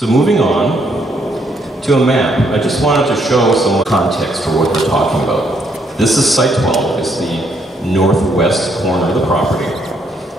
So moving on to a map, I just wanted to show some context for what we're talking about. This is Site 12, it's the northwest corner of the property.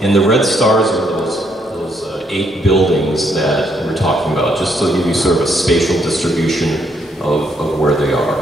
And the red stars are those, those uh, eight buildings that we're talking about, just to give you sort of a spatial distribution of, of where they are.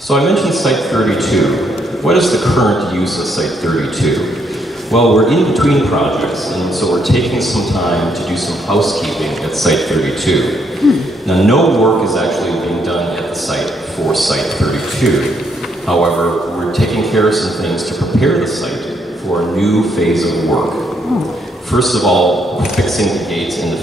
So I mentioned Site 32. What is the current use of Site 32? Well, we're in between projects, and so we're taking some time to do some housekeeping at Site 32. Hmm. Now, no work is actually being done at the site for Site 32. However, we're taking care of some things to prepare the site for a new phase of work. Hmm. First of all, we're fixing the gates and the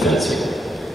fencing.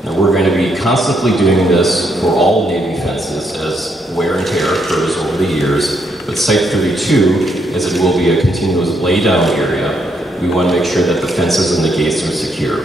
Now, we're going to be constantly doing this for all Navy fences as wear and tear occurs over the years, but Site 32, as it will be a continuous lay-down area, we want to make sure that the fences and the gates are secure.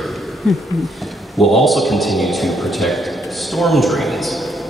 we'll also continue to protect storm drains.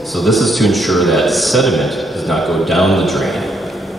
So this is to ensure that sediment does not go down the drain.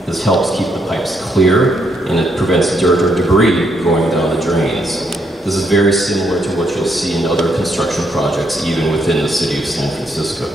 This helps keep the pipes clear and it prevents dirt or debris going down the drains. This is very similar to what you'll see in other construction projects, even within the city of San Francisco.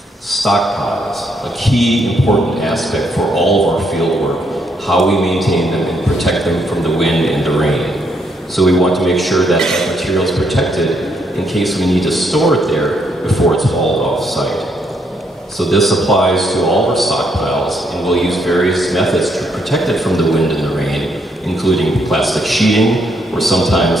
Stockpiles, a key important aspect for all of our field work, how we maintain them and protect them from the wind and the rain. So we want to make sure that that material is protected in case we need to store it there before it's hauled off site. So this applies to all of our stockpiles, and we'll use various methods to protect it from the wind and the rain, including plastic sheeting, or sometimes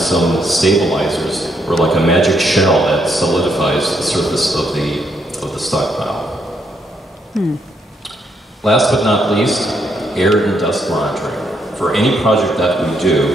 some stabilizers, or like a magic shell that solidifies the surface of the of the stockpile. Hmm. Last but not least, air and dust monitoring. For any project that we do,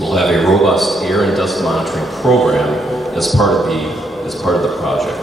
we'll have a robust air and dust monitoring program as part of the, as part of the project.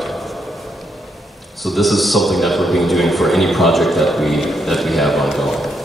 So this is something that we're being doing for any project that we, that we have ongoing.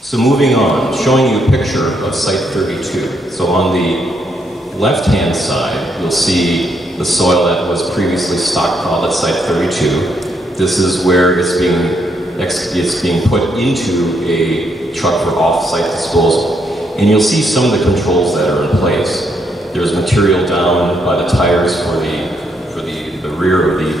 So moving on, showing you a picture of Site 32. So on the left-hand side, you'll see the soil that was previously stockpiled at Site 32. This is where it's being it's being put into a truck for off-site disposal. And you'll see some of the controls that are in place. There's material down by the tires for the for the, the rear of the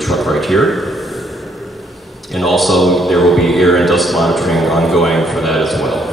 truck right here. And also there will be air and dust monitoring ongoing for that as well.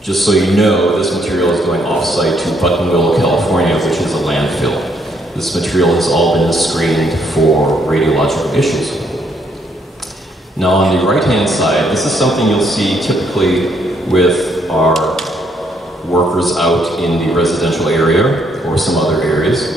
Just so you know, this material is going off-site to Buttonwillow, California, which is a landfill. This material has all been screened for radiological issues. Now on the right-hand side, this is something you'll see typically with our workers out in the residential area or some other areas.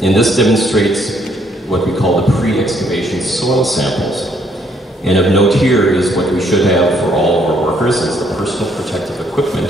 And this demonstrates what we call the pre-excavation soil samples. And of note here is what we should have for all of our workers is the personal protective equipment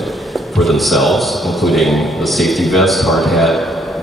for themselves, including the safety vest, hard hat,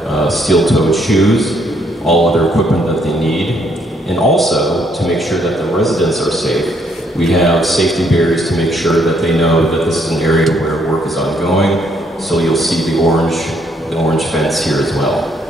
uh, steel-toed shoes, all other equipment that they need. And also, to make sure that the residents are safe, we have safety barriers to make sure that they know that this is an area where work is ongoing. So you'll see the orange, the orange fence here as well.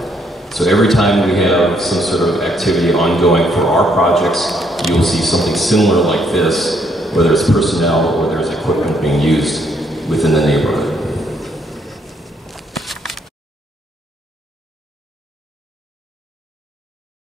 So every time we have some sort of activity ongoing for our projects, you'll see something similar like this, whether it's personnel or there's equipment being used within the neighborhood.